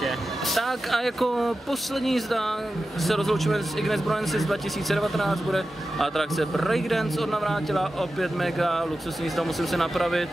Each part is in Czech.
prostě. Tak a jako poslední jízda se rozloučíme s Ignis Broensis 2019, bude atrakce Breakdance od Navrátila, opět mega luxusní jízda, musím se napravit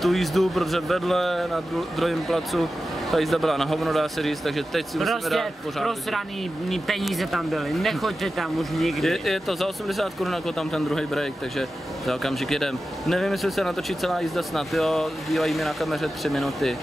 tu jízdu, protože vedle na dru- druhém placu ta jízda byla na hovno, dá se říct, takže teď si musíme Prostě dát pořád. prosraný peníze tam byly, nechoďte tam už nikdy. Je, je to za 80 korun jako tam ten druhý break, takže za okamžik jedem. Nevím, jestli se natočí celá jízda snad, jo, zbývají mi na kameře 3 minuty,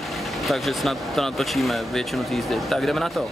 takže snad to natočíme většinu té jízdy. Tak jdeme na to.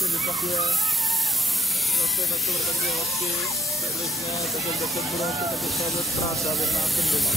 20 hodin a myslím vypakuje zase na to vrtat dvě hodky, přibližně, takže v 10 budou se taky scházet z práce a v 11 jsem doma.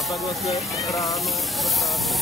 A pak vlastně ráno do práce.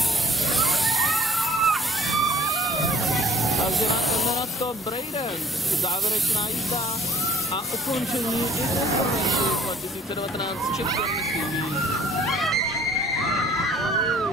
Takže na, na to Breakdance, závěrečná jízda a ukončení Interferenci 2019 České myslím.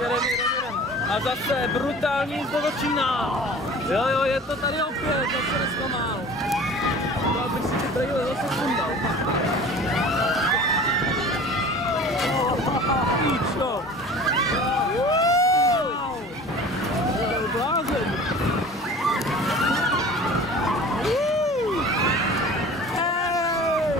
Jedem, jedem, jedem. Zase brutální Čína. Jo, jo, je to tady opět, zase nesklamal. No, abych si brýle zase sundal.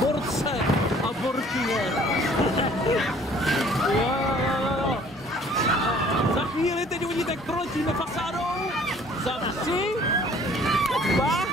Borce a borkyně. Za chvíli teď uvidíte, jak proletíme fasádou. Za tři, dva,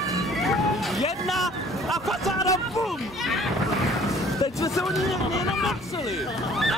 jedna a fasáda bum! Teď jsme se o ní jen- jenom napsali,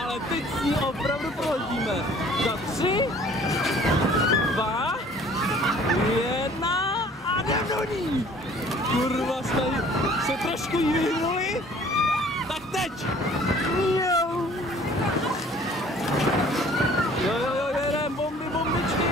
ale teď s ní opravdu proletíme. Za tři, dva, jedna a jdem do ní. Kurva, jsme se trošku jí vyhnuli. Tak teď. Jo. Jo, jo, jedem, bomby, bombičky.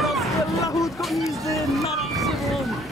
Prostě lahůdkový jízdy na maximum.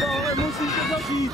Tohle musíte zažít.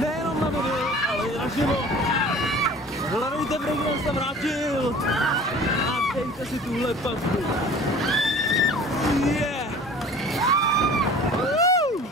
Nejenom na video, ale i naživo. Hledejte, Breakdance se vrátil. A dejte si tuhle patku. Yeah. Woo!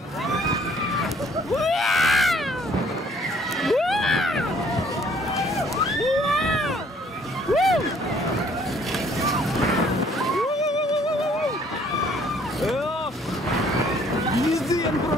Woo! Woo! Woo! Jo, jízdy jen pro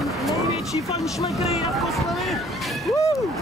největší fanšmekry jak poslavy. Woo!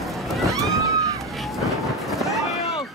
Jo,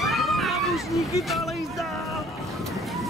pro námořníky tahle jízda.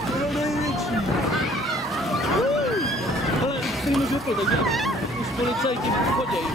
Pro největší. Ale extreme řekl, takže už policajti choděj.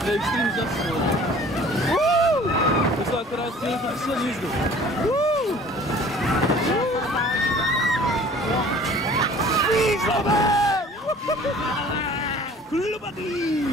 To je extreme zasnul. To jsou akorát stihli tu poslední jízdu. Woo! Chlubatý!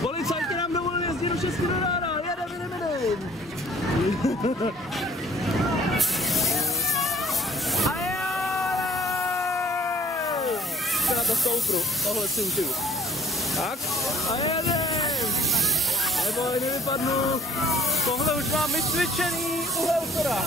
Policajti nám dovolili jezdit do 6 do rána, jedem, jedem, jedem. A jo! Na to stoupru, tohle si užiju. Tak, a jedem! Neboj, nevypadnu. Tohle už mám vycvičený u Helfora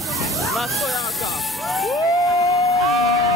na stojáka. Woo!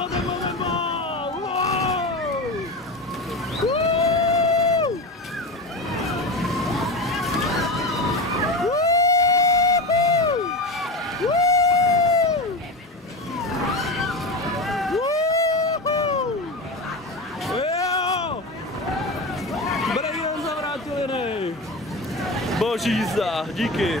Díky.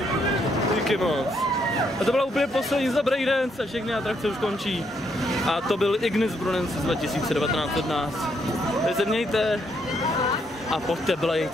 Díky moc. A to byla úplně poslední za breakdance a všechny atrakce už končí. A to byl Ignis Brunensis 2019 od nás. Takže se mějte a pojďte Blade.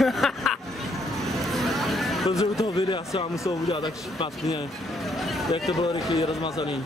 Protože u toho videa se vám musel udělat tak špatně. Jak to bylo rychlý, rozmazaný.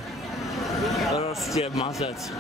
Prostě mazec.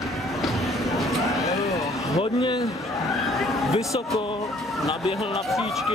Hodně vysoko naběhl na příčky,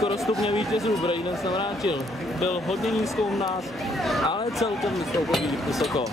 skoro stupně vítězů, Braden se vrátil. Byl hodně nízko u nás, ale celkem vystoupil vysoko.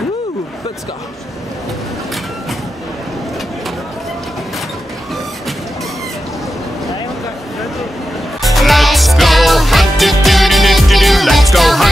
Uh, pecka. Let's go hunt, do do do do do. Let's go hunt.